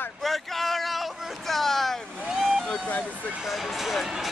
overtime. We're going overtime. Look, 96, 96.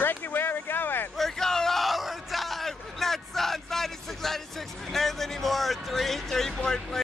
Ricky, where are we going? We're going overtime. Nets Suns 96 96. Anthony Morrow, three, three point play.